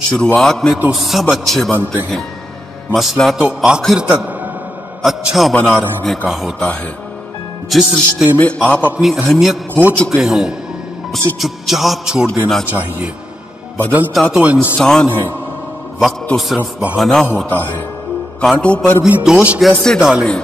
शुरुआत में तो सब अच्छे बनते हैं। मसला तो आखिर तक अच्छा बना रहने का होता है। जिस रिश्ते में आप अपनी अहमियत खो चुके हों, उसे चुपचाप छोड़ देना चाहिए। बदलता तो इंसान है। वक्त तो सिर्फ़ बहाना होता है। कांटों पर भी दोष कैसे डालें?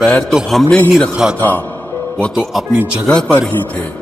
पैर तो हमने ही रखा था। वो तो अपनी जगह पर ही थे।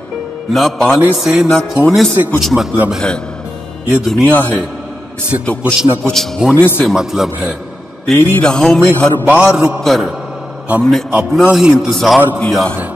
ना पाने से, ना खोने से कुछ मतलब है। ये दुनिया है। इसे तो कुछ न कुछ होने से मतलब है। तेरी राहों में हर बार रुककर हमने अपना ही इंतज़ार किया है।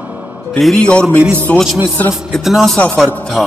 तेरी और मेरी सोच में सिर्फ़ इतना सा फ़र्क था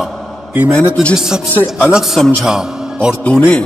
कि मैंने तुझे सबसे अलग समझा और तूने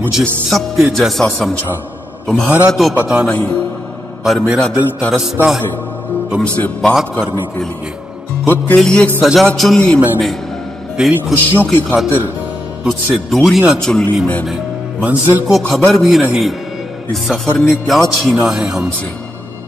मुझे सबके जैसा समझा। तुम्हारा तो पता नहीं, पर मेरा दिल तरसता है तुमसे बात करने के लिए। खुद के लिए एक सजा चुन ली मैंने। तेरी खुशियों की खातिर तुझसे दूरियाँ चुन ली मैंने। मंजिल को खबर भी नहीं इस सफ़र ने क्या छीना है हमसे।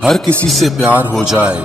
हर किसी से प्यार हो जाए,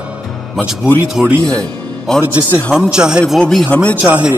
मजबूरी थोड़ी है, और जिसे हम चाहे वो भी हमें चाहे,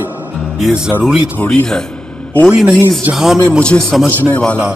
ये ज़रूरी थोड़ी है। कोई नहीं इस जहाँ में मुझे समझने वाला।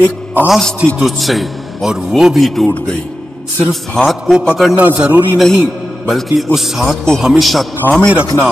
एक आस थी तुझसे, और वो भी टूट गई। सिर्फ़ हाथ को पकड़ना ज़रूरी नहीं, बल्कि उस हाथ को हमेशा थामे रखना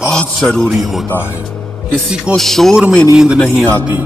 बहुत ज़रूरी होता है। किसी को शोर में नींद नहीं आती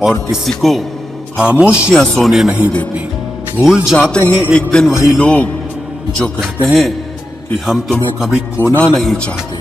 और किसी को खामोशियाँ सोने नहीं देती। भूल जाते हैं एक दिन वही लोग जो कहते हैं कि हम तुम्हें कभी खोना नहीं चाहते।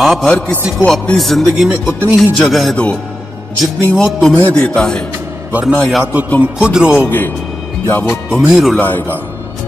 आप हर किसी को अपनी ज़िंदगी में उतनी ही जगह दो, जितनी वो तुम्हें देता है, वरना या तो तुम खुद रोओगे या वो तुम्हें रुलाएगा।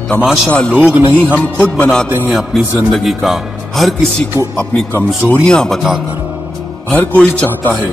तमाशा लोग नहीं, हम खुद बनाते हैं अपनी ज़िंदगी का। हर किसी को अपनी कमजोरियाँ बताकर। हर कोई चाहता है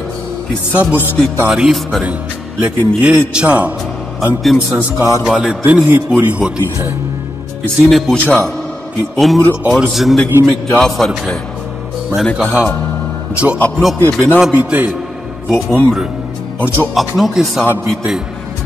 कि सब उसकी तारीफ़ करें, लेकिन ये इच्छा अंतिम संस्कार वाले दिन ही पूरी होती है। किसी ने पूछा कि उम्र और ज़िंदगी में क्या फ़र्क है? मैंने कहा, जो अपनों के बिना बीते, वो उम्र, और जो अपनों के साथ बीते,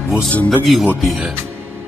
वो ज़िंदगी होती है।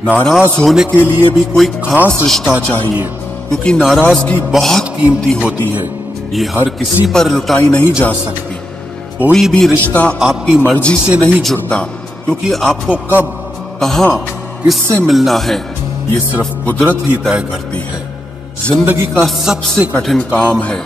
नाराज़ होने के लिए भी कोई खास रिश्ता चाहिए, क्योंकि नाराज़गी बहुत कीमती होती है। ये हर किसी पर लुटाई नहीं जा सकती। कोई भी रिश्ता आपकी मर्ज़ी से नहीं जुड़ता, क्योंकि आपको कब, कहा, किससे मिलना है, ये सिर्फ़ कुदरत ही तय करती है। ज़िंदगी का सबसे कठिन काम है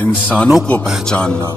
इंसानों को पहचानना।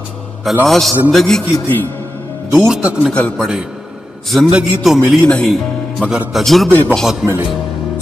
तलाश ज़िंदगी की थी, दूर तक निकल पड़े। ज़िंदगी तो मिली नहीं, मगर तजुर्बे बहुत मिले।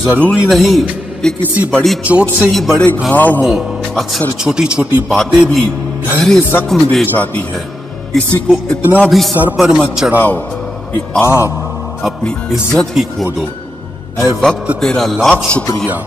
ज़रूरी नहीं कि किसी बड़ी चोट से ही बड़े घाव हों अक्सर छोटी छोटी बातें भी गहरे जख्म दे जाती है। किसी को इतना भी सर पर मत चढ़ाओ कि आप अपनी इज़्ज़त ही खो दो। ऐ वक्त तेरा लाख शुक्रिया।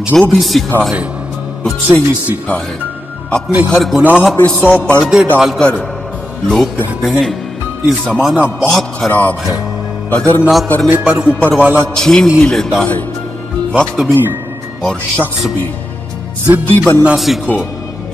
जो भी सीखा है, तुझसे ही सीखा है। अपने हर गुनाह पे सौ पर्दे डालकर लोग कहते हैं कि जमाना बहुत खराब है। कदर ना करने पर ऊपर वाला छीन ही लेता है। वक्त भी और शख्स भी। जिद्दी बनना सीखो,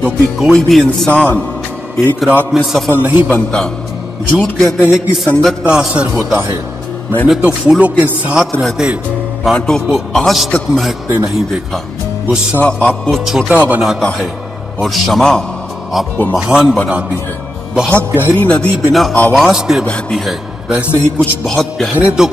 क्योंकि कोई भी इंसान एक रात में सफल नहीं बनता। झूठ कहते हैं कि संगत का असर होता है। मैंने तो फूलों के साथ रहते, कांटों को आज तक महकते नहीं देखा। गुस्सा आपको छोटा बनाता है और क्षमा आपको महान बनाती है। बहुत गहरी नदी बिना आवाज़ के बहती है। वैसे ही कुछ बहुत गहरे दुख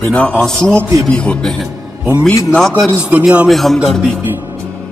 बिना आंसुओं के भी होते हैं। उम्मीद ना कर इस दुनिया में हमदर्दी की।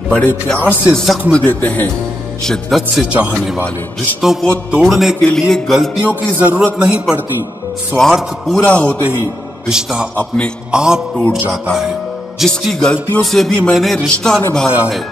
बड़े प्यार से जख्म देते हैं। शिद्दत से चाहने वाले रिश्तों को तोड़ने के लिए गलतियों की ज़रूरत नहीं पड़ती। स्वार्थ पूरा होते ही रिश्ता अपने आप टूट जाता है। जिसकी गलतियों से भी मैंने रिश्ता निभाया है,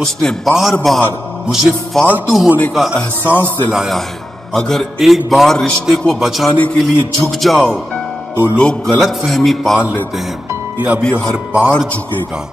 उसने बार बार मुझे फालतू होने का एहसास दिलाया है। अगर एक बार रिश्ते को बचाने के लिए झुक जाओ तो लोग गलत फहमी पाल लेते हैं कि अब ये हर बार झुकेगा।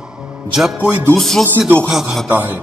जब कोई दूसरों से धोखा खाता है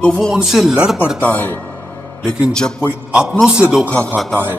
तो वो उनसे लड़ पड़ता है। लेकिन जब कोई अपनों से धोखा खाता है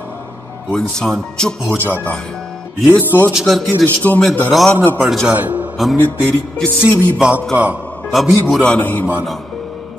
तो इंसान चुप हो जाता है। ये सोच कर कि रिश्तों में दरार न पड़ जाए, हमने तेरी किसी भी बात का कभी बुरा नहीं माना।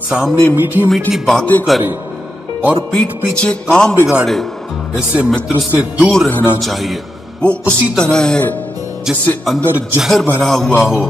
सामने मीठी मीठी बातें करे और पीठ पीछे काम बिगाड़े, ऐसे मित्र से दूर रहना चाहिए। वो उसी तरह है जिससे अंदर जहर भरा हुआ हो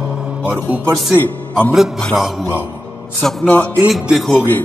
और ऊपर से अमृत भरा हुआ हो। सपना एक देखोगे,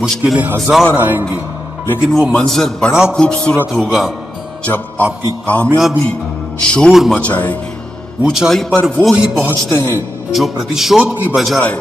मुश्किलें हज़ार आएँगी, लेकिन वो मंजर बड़ा खूबसूरत होगा जब आपकी कामयाबी शोर मचाएगी। ऊंचाई पर वो ही पहुँचते हैं जो प्रतिशोध की बजाय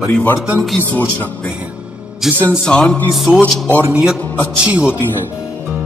परिवर्तन की सोच रखते हैं, जिस इंसान की सोच और नियत अच्छी होती है।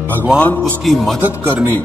भगवान उसकी मदद करने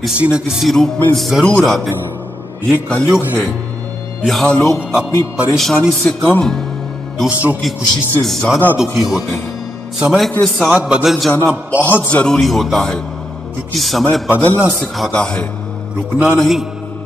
किसी न किसी रूप में ज़रूर आते हैं। ये कलयुग है यहाँ लोग अपनी परेशानी से कम, दूसरों की खुशी से ज़्यादा दुखी होते हैं। समय के साथ बदल जाना बहुत ज़रूरी होता है, क्योंकि समय बदलना सिखाता है। रुकना नहीं,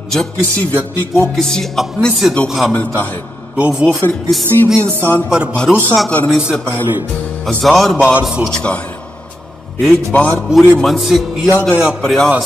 जब किसी व्यक्ति को किसी अपने से धोखा मिलता है तो वो फिर किसी भी इंसान पर भरोसा करने से पहले हज़ार बार सोचता है। एक बार पूरे मन से किया गया प्रयास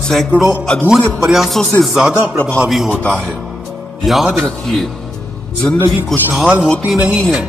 सैकड़ों अधूरे प्रयासों से ज़्यादा प्रभावी होता है। याद रखिए, ज़िंदगी खुशहाल होती नहीं है,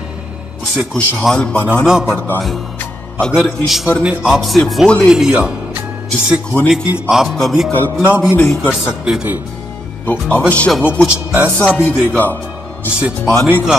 उसे खुशहाल बनाना पड़ता है। अगर ईश्वर ने आपसे वो ले लिया, जिसे खोने की आप कभी कल्पना भी नहीं कर सकते थे तो अवश्य वो कुछ ऐसा भी देगा, जिसे पाने का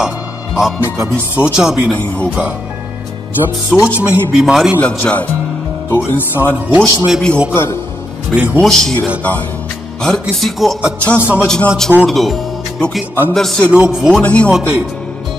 आपने कभी सोचा भी नहीं होगा। जब सोच में ही बीमारी लग जाए तो इंसान होश में भी होकर बेहोश ही रहता है। हर किसी को अच्छा समझना छोड़ दो। क्योंकि अंदर से लोग वो नहीं होते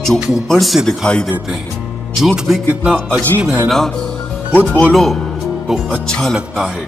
जो ऊपर से दिखाई देते हैं। झूठ भी कितना अजीब है ना? खुद बोलो तो अच्छा लगता है।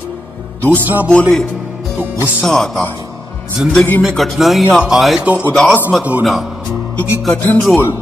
दूसरा बोले तो गुस्सा आता है। ज़िंदगी में कठिनाइयाँ आए तो उदास मत होना, क्योंकि कठिन रोल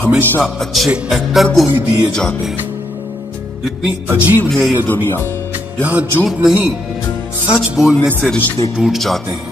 हमेशा अच्छे एक्टर को ही दिए जाते हैं। इतनी अजीब है ये दुनिया। यहाँ झूठ नहीं, सच बोलने से रिश्ते टूट जाते हैं।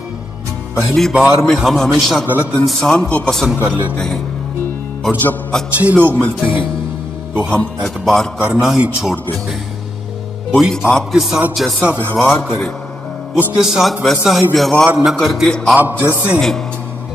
पहली बार में हम हमेशा गलत इंसान को पसंद कर लेते हैं। और जब अच्छे लोग मिलते हैं तो हम एतबार करना ही छोड़ देते हैं। कोई आपके साथ जैसा व्यवहार करे, उसके साथ वैसा ही व्यवहार न करके आप जैसे हैं,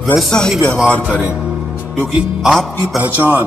वैसा ही व्यवहार करें, क्योंकि आपकी पहचान,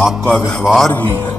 आपका व्यवहार ही है।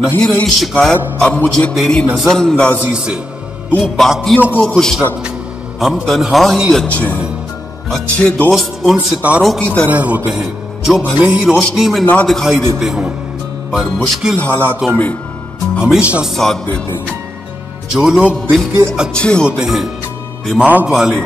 नहीं रही शिकायत, अब मुझे तेरी नजरअंदाजी से, तू बाकियों को खुश रख, हम तनहा ही अच्छे हैं। अच्छे दोस्त उन सितारों की तरह होते हैं, जो भले ही रोशनी में ना दिखाई देते हों, पर मुश्किल हालातों में हमेशा साथ देते हैं। जो लोग दिल के अच्छे होते हैं, दिमाग वाले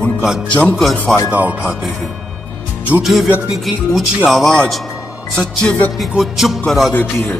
उनका जमकर फ़ायदा उठाते हैं। झूठे व्यक्ति की ऊँची आवाज़ सच्चे व्यक्ति को चुप करा देती है,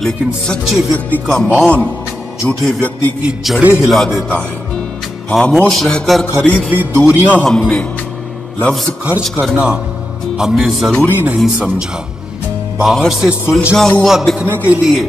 लेकिन सच्चे व्यक्ति का मौन झूठे व्यक्ति की जड़ें हिला देता है। खामोश रहकर खरीद ली दूरियाँ हमने लफ्ज खर्च करना हमने ज़रूरी नहीं समझा। बाहर से सुलझा हुआ दिखने के लिए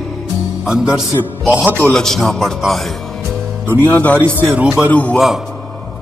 अंदर से बहुत उलझना पड़ता है। दुनियादारी से रूबरू हुआ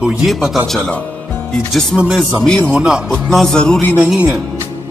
तो ये पता चला कि जिस्म में जमीर होना उतना ज़रूरी नहीं है,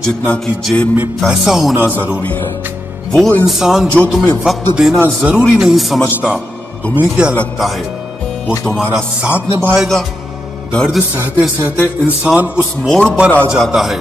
जितना कि जेब में पैसा होना ज़रूरी है। वो इंसान जो तुम्हें वक्त देना ज़रूरी नहीं समझता, तुम्हें क्या लगता है, वो तुम्हारा साथ निभाएगा? दर्द सहते सहते इंसान उस मोड़ पर आ जाता है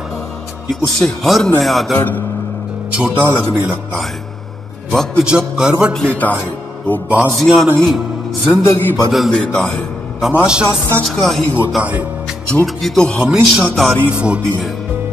कि उसे हर नया दर्द छोटा लगने लगता है। वक्त जब करवट लेता है तो बाजियाँ नहीं, ज़िंदगी बदल देता है। तमाशा सच का ही होता है। झूठ की तो हमेशा तारीफ़ होती है।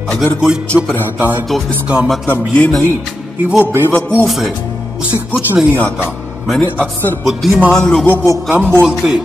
अगर कोई चुप रहता है तो इसका मतलब ये नहीं कि वो बेवकूफ़ है। उसे कुछ नहीं आता। मैंने अक्सर बुद्धिमान लोगों को कम बोलते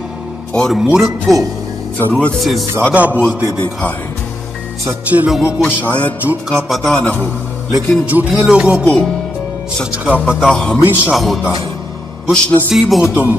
और मूर्ख को ज़रूरत से ज़्यादा बोलते देखा है। सच्चे लोगों को शायद झूठ का पता न हो, लेकिन झूठे लोगों को सच का पता हमेशा होता है। खुश नसीब हो तुम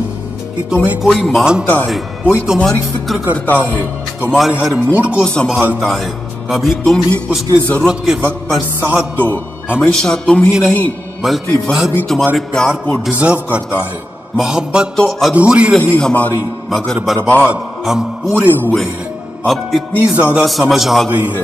कि तुम्हें कोई मानता है, कोई तुम्हारी फ़िक्र करता है, तुम्हारे हर मूड को संभालता है। कभी तुम भी उसके ज़रूरत के वक्त पर साथ दो। हमेशा तुम ही नहीं, बल्कि वह भी तुम्हारे प्यार को डिजर्व करता है। मोहब्बत तो अधूरी रही हमारी, मगर बर्बाद हम पूरे हुए हैं। अब इतनी ज़्यादा समझ आ गई है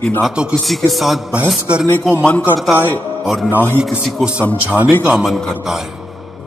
कि ना तो किसी के साथ बहस करने को मन करता है और ना ही किसी को समझाने का मन करता है।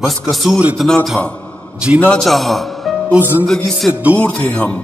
बस कसूर इतना था, जीना चाहा तो ज़िंदगी से दूर थे हम,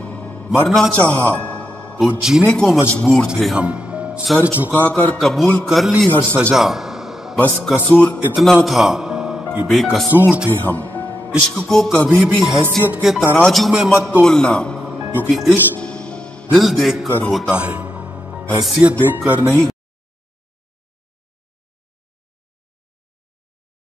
मरना चाहा तो जीने को मजबूर थे हम। सर झुकाकर कबूल कर ली हर सजा, बस कसूर इतना था कि बेकसूर थे हम। इश्क को कभी भी हैसियत के तराजू में मत तोलना, क्योंकि इश्क दिल देखकर होता है। हैसियत देखकर नहीं